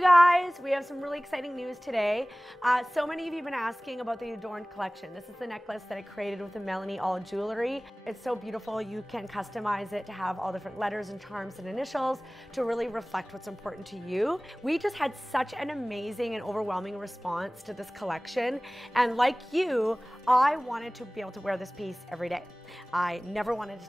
Guys, we have some really exciting news today. Uh, so many of you have been asking about the Adorned collection. This is the necklace that I created with the Melanie Auld jewelry. It's so beautiful, you can customize it to have all different letters and charms and initials to really reflect what's important to you. We just had such an amazing and overwhelming response to this collection. And like you, I wanted to be able to wear this piece every day. I never wanted to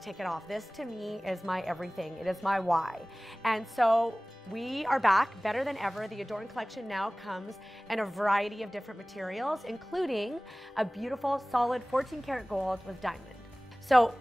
take it off. This to me is my everything. It is my why. And so we are back better than ever. The Adorn collection now comes in a variety of different materials, including a beautiful solid 14 karat gold with diamond. So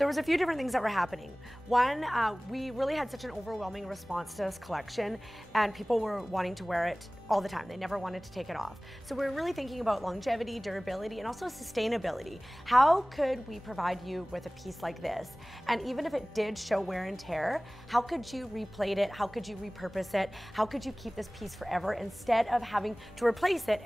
there was a few different things that were happening. One, uh, we really had such an overwhelming response to this collection and people were wanting to wear it all the time. They never wanted to take it off. So we are really thinking about longevity, durability, and also sustainability. How could we provide you with a piece like this? And even if it did show wear and tear, how could you replate it? How could you repurpose it? How could you keep this piece forever instead of having to replace it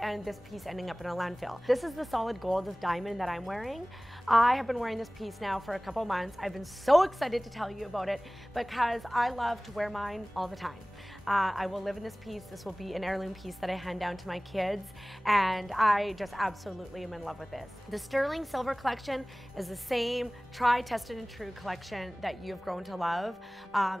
and this piece ending up in a landfill? This is the solid gold with diamond that I'm wearing. I have been wearing this piece now for a couple months. I've been so excited to tell you about it because I love to wear mine all the time. Uh, I will live in this piece. This will be an heirloom piece that I hand down to my kids and I just absolutely am in love with this. The Sterling Silver collection is the same tried, tested and true collection that you've grown to love. Um,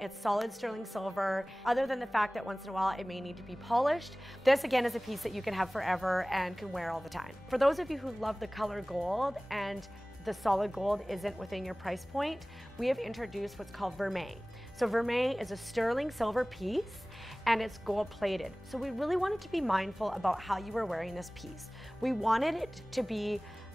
it's solid sterling silver other than the fact that once in a while it may need to be polished. This again is a piece that you can have forever and can wear all the time. For those of you who love the color gold and the solid gold isn't within your price point, we have introduced what's called vermeil. So vermeil is a sterling silver piece and it's gold plated. So we really wanted to be mindful about how you were wearing this piece. We wanted it to be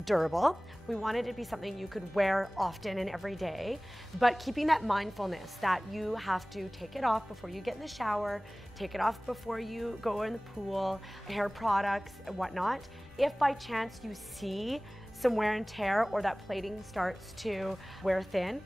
durable. We wanted it to be something you could wear often and every day, but keeping that mindfulness that you have to take it off before you get in the shower, take it off before you go in the pool, hair products and whatnot. If by chance you see some wear and tear or that plating starts to wear thin,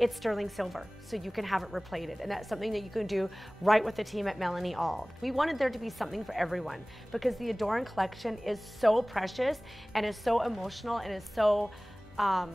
it's sterling silver, so you can have it replated. And that's something that you can do right with the team at Melanie Auld. We wanted there to be something for everyone because the Adorn collection is so precious and is so emotional and is so um,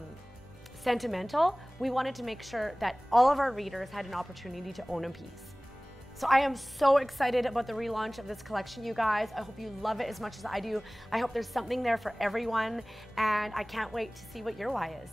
sentimental. We wanted to make sure that all of our readers had an opportunity to own a piece. So I am so excited about the relaunch of this collection, you guys. I hope you love it as much as I do. I hope there's something there for everyone, and I can't wait to see what your why is.